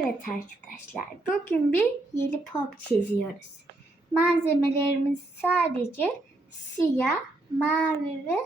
Evet arkadaşlar, bugün bir yeni pop çiziyoruz. Malzemelerimiz sadece siyah, mavi ve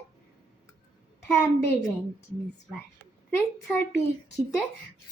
pembe rengimiz var. Ve tabii ki de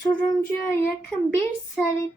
turuncuya yakın bir sarı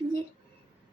bir,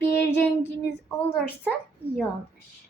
bir rengimiz olursa iyi olur.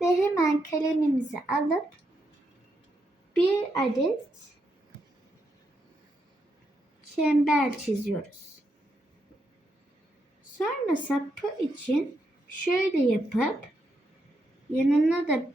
Ve hemen kalemimizi alıp bir adet çember çiziyoruz. Sonra sapı için şöyle yapıp yanına da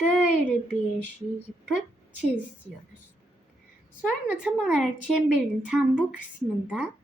böyle bir şey yapıp çiziyoruz. Sonra tam olarak çemberin tam bu kısmında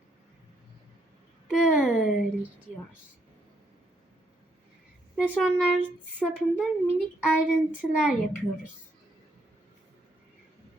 böyle gidiyoruz. Ve sonra sapında minik ayrıntılar yapıyoruz.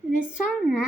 Ve sonra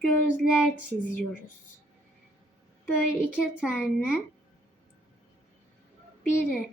gözler çiziyoruz. Böyle iki tane biri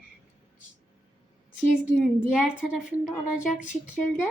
çizginin diğer tarafında olacak şekilde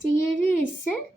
diğeri ise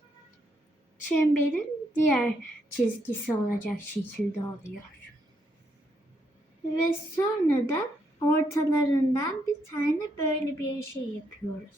çemberin diğer çizgisi olacak şekilde oluyor. Ve sonra da ortalarından bir tane böyle bir şey yapıyoruz.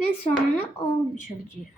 Ve sonra olmuş oluyor.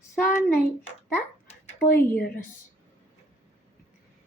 Sonra da boyuyoruz.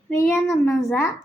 Ve yanımıza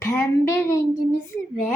pembe rengimizi ve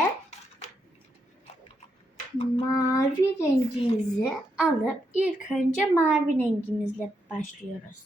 mavi rengimizi alıp ilk önce mavi rengimizle başlıyoruz.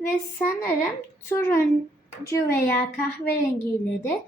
Ve sanırım turuncu veya kahverengiyle de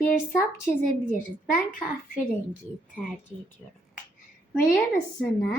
bir sap çizebiliriz. Ben kahverengiyi tercih ediyorum. Ve yarısını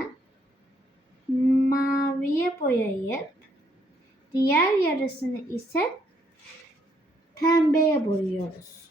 maviye boyayıp diğer yarısını ise pembeye boyuyoruz.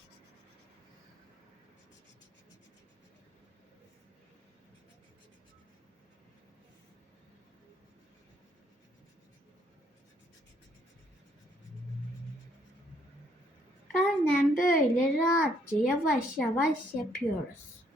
Aynen böyle rahatça yavaş yavaş yapıyoruz.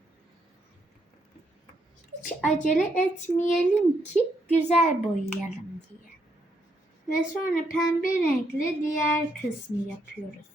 Hiç acele etmeyelim ki güzel boyayalım. Ve sonra pembe renkle diğer kısmı yapıyoruz.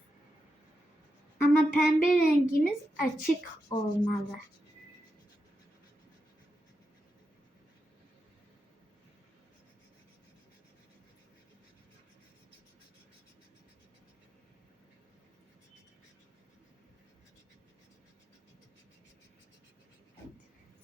Ama pembe rengimiz açık olmalı.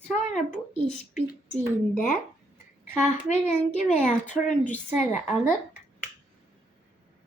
Sonra bu iş bittiğinde kahverengi veya turuncu sarı alıp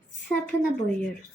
sapını boyuyoruz.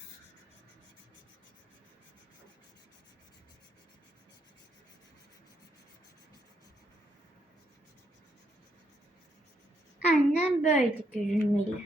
Aynen böyle görünmeli.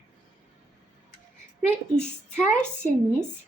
Ve isterseniz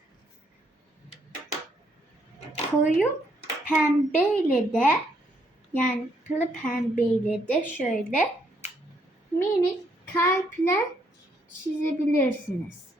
koyu pembeyle de yani pırlı pembeyle de şöyle minik kalpler çizebilirsiniz.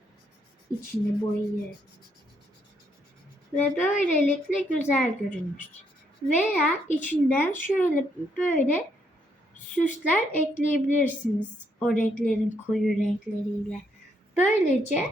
İçini boyayıp. Ve böylelikle güzel görünür. Veya içinden şöyle böyle süsler ekleyebilirsiniz o renklerin koyu renkleriyle. Böylece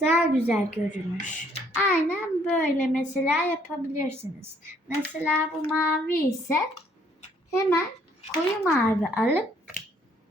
daha güzel görünür. Aynen böyle mesela yapabilirsiniz. Mesela bu mavi ise hemen koyu mavi alıp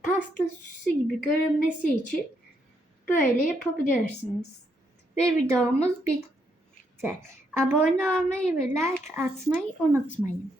pasta süsü gibi görünmesi için böyle yapabilirsiniz. Ve videomuz bitti. Abone olmayı ve like atmayı unutmayın.